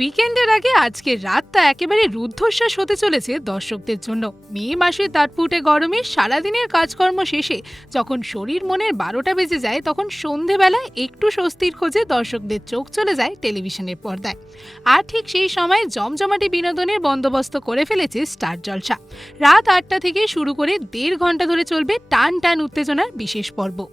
উইকেন্ডের আগে আজকের রাতটা একেবারে রুদ্ধশ্বাস হতে চলেছে দর্শকদের জন্য। মে মাসের তাটপুটে গরমে সারাদিনের কাজকর্ম শেষে যখন শরীর মনের বারোটা বেজে যায়, তখন সন্ধেবেলায় একটু স্বস্তির খোঁজে দর্শকদের চোখ চলে যায় টেলিভিশনের পর্দায়। আর ঠিক সেই সময় জমজমাটি বিনোদনের বন্দোবস্ত করে ফেলেছে স্টার জলসা। রাত আটটা থেকে শুরু করে দেড় ঘণ্টা ধরে চলবে টান টান উত্তেজনার বিশেষ পর্ব।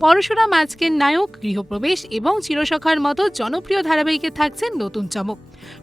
পরশুরাম আজকের নায়ক, গৃহপ্রবেশ এবং চিরসখার মতো জনপ্রিয় ধারাবাহিকে থাকছেন নতুন চমক।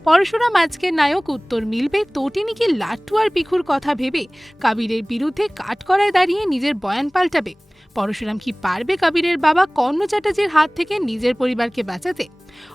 পরশুরাম আজকের নায়ক উত্তর মিলবে তটিনীকে লাট্টু আর পিখুর কথা ভেবে কাবিরের বিরুদ্ধে কাঠকড়ায় দাঁড়িয়ে নিজের বয়ান পাল্টাবে। পরশুরাম কি পারবে কাবিরের বাবা কর্ণ চ্যাটার্জির হাত থেকে নিজের পরিবারকে বাঁচাতে?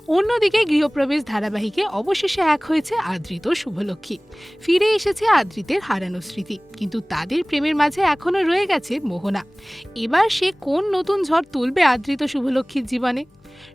অন্যদিকে গৃহপ্রবেশ ধারাবাহিকে অবশেষে এক হয়েছে আদৃত শুভলক্ষ্মী। ফিরে এসেছে আদৃতের হারানো স্মৃতি, কিন্তু তাদের প্রেমের মাঝে এখনও রয়ে গেছে মোহনা। এবার সে কোন নতুন ঝড় তুলবে আদৃত শুভলক্ষ্মীর জীবনে?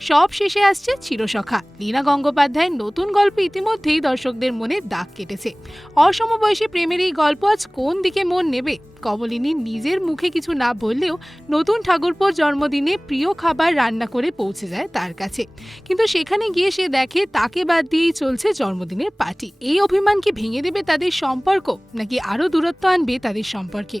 সব শেষে আসছে চিরসখা। লীনা গঙ্গোপাধ্যায়ের নতুন গল্প ইতিমধ্যেই দর্শকদের মনে দাগ কেটেছে। অসমবয়সী প্রেমের এই গল্প আজ কোন দিকে মন নেবে? কমলিনী নিজের মুখে কিছু না বললেও নতুন ঠাকুরপোর জন্মদিনে প্রিয় খাবার রান্না করে পৌঁছে যায় তার কাছে। কিন্তু সেখানে গিয়ে সে দেখে তাকে বাদ দিয়েই চলছে জন্মদিনের পার্টি। এই অভিমান কি ভেঙে দেবে তাদের সম্পর্ক, নাকি আরও দূরত্ব আনবে তাদের সম্পর্কে?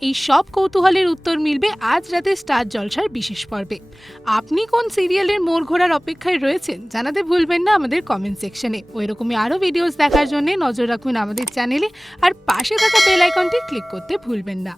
এই সব কৌতূহলের উত্তর মিলবে আজ রাতে স্টার জলসার বিশেষ পর্বে। আপনি কোন সিরিয়ালের মোড় ঘোরার অপেক্ষায় রয়েছেন। জানাতে ভুলবেন না আমাদের কমেন্ট সেকশনে ওই রকমই আরও ভিডিওস দেখার জন্য নজর রাখুন আমাদের চ্যানেলে আর পাশে থাকা বেল আইকনটি ক্লিক করতে ভুলবেন না।